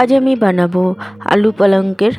আজ আমি বানাবো আলু পালঙ্কের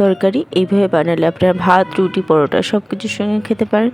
তরকারি। এইভাবে বানালে আপনারা ভাত, রুটি, পরোটা সব কিছুর সঙ্গে খেতে পারেন।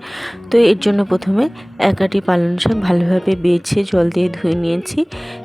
তো এর জন্য প্রথমে এক আটি পালং শাক ভালোভাবে বেছে, জল দিয়ে ধুয়ে নিয়েছি।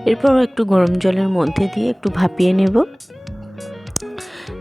এরপর একটু গরম জলের মধ্যে দিয়ে একটু ভাপিয়ে নেব।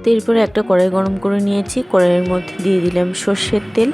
তো এরপরে একটা কড়াই গরম করে নিয়েছি। কড়াইয়ের মধ্যে দিয়ে দিলাম সর্ষের তেল।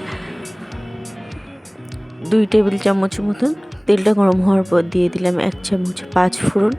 দুই টেবিল চামচ মতন তেলটা গরম হওয়ার পর দিয়ে দিলাম এক চামচ পাঁচ ফোড়ন।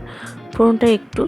ফোড়নটা একটু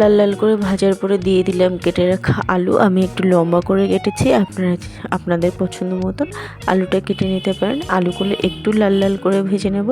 লাল লাল করে ভাজার পরে দিয়ে দিলাম কেটে রাখা আলু। আমি একটু লম্বা করে কেটেছি, আপনারা আপনাদের পছন্দ মতন আলুটা কেটে নিতে পারেন। আলুগুলো একটু লাল লাল করে ভেজে নেব।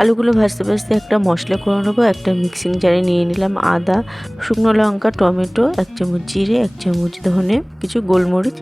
আলুগুলো ভাজতে ভাজতে একটা মশলা করে নেব, একটা মিক্সিং জারে নিয়ে নিলাম আদা, শুকনো লঙ্কা, টমেটো, এক চামচ জিরে, এক চামচ ধনে, কিছু গোলমরিচ।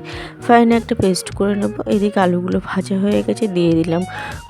ফাইন একটা পেস্ট করে নেব। এদিকে আলুগুলো ভাজা হয়ে গেছে, দিয়ে দিলাম।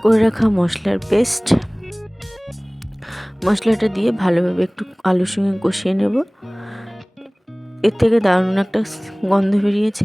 করে রাখা মশলার পেস্ট মশলাটা দিয়ে ভালোভাবে একটু আলুর সঙ্গে কষিয়ে নেব। এর থেকে দারুণ একটা গন্ধ বেরিয়েছে।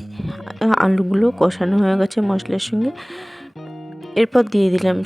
আলুগুলো কষানো হয়ে গেছে মশলার সঙ্গে। এরপর দিয়ে দিলাম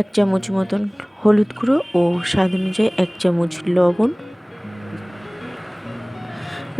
এক চামচ মতন হলুদ গুঁড়ো ও স্বাদ অনুযায়ী এক চামচ লবণ।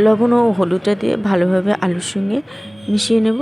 লবণ ও হলুদটা দিয়ে ভালোভাবে আলুর সঙ্গে মিশিয়ে নেব।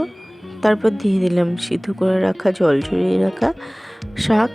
তারপর দিয়ে দিলাম সিদ্ধ করে রাখা জল ঝরিয়ে রাখা শাক।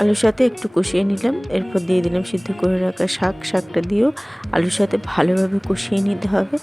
আলুর সাথে একটু কষিয়ে নিলাম। এরপর দিয়ে দিলাম সিদ্ধ করে রাখা শাক। শাকটা দিয়েও আলুর সাথে ভালোভাবে কষিয়ে নিতে হবে।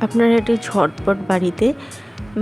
আপনারা এটি ঝটপট বাড়িতে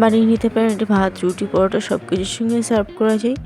বানিয়ে নিতে পারেন। এটি ভাত, রুটি, পরোটা সব কিছুর সঙ্গে সার্ভ করা যায়।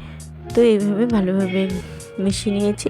তো এইভাবে ভালোভাবে মিশিয়ে নিয়েছি।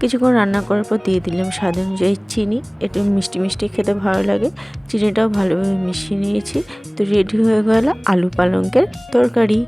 কিছুক্ষণ রান্না করার পর দিয়ে দিলাম স্বাদ অনুযায়ী চিনি। একটু মিষ্টি মিষ্টি খেতে ভালো লাগে। চিনিটাও ভালোভাবে মিশিয়ে নিয়েছি। তো রেডি হয়ে গেল আলু পালঙ্কের তরকারি।